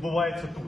відбувається тут.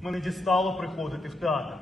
Мене дістало приходити в театр.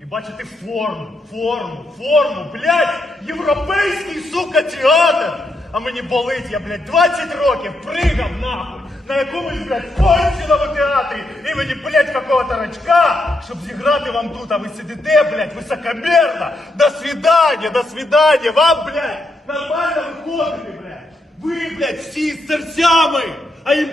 І бачити форму, форму, форму, блядь, європейський, сука, театр. А мені болить, я, блядь, 20 років пригав нахуй на якомусь, блядь, конченому театрі імені, блядь, какого-то рачка, щоб зіграти вам тут, а ви сидите, блядь, високомерно. До свидання, до свидання. Вам, блядь, нормально виходити, блядь. Ви, блядь, всі з серцями, а їм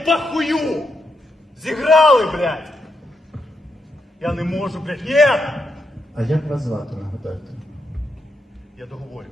похую. Зіграли, блядь. Я не можу, блядь, нет! А як вас звати, нагадайте? Я договорю.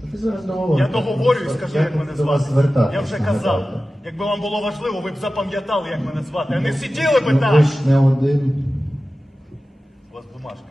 Та ви зараз договорите. Я договорю і скажу, як мене до вас звати. звертатись, Я вже нагадайте? казав. Якби вам було важливо, ви б запам'ятали, як мене звати, а не сиділи би Ну, ви ж не один. У вас бумажка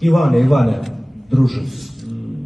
є. Іване, Іване, друже, с- м,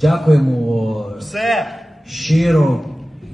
дякуємо Все, щиро.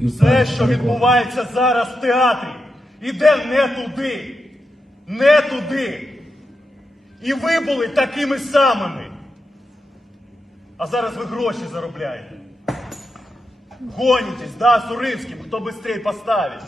і все, впевнено. що відбувається зараз в театрі, іде не туди. Не туди. І ви були такими самими. А зараз ви гроші заробляєте. Гонитесь, да, з Уривським, хто швидше поставить.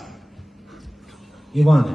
Іване,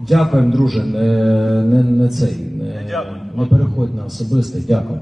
дякуємо, друже. Не, не, не цей. Не, Дякую. не переходь на особисте. Дякую.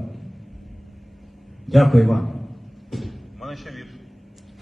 Дякую, Іван. У мене ще вірш.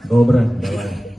Добре, давай.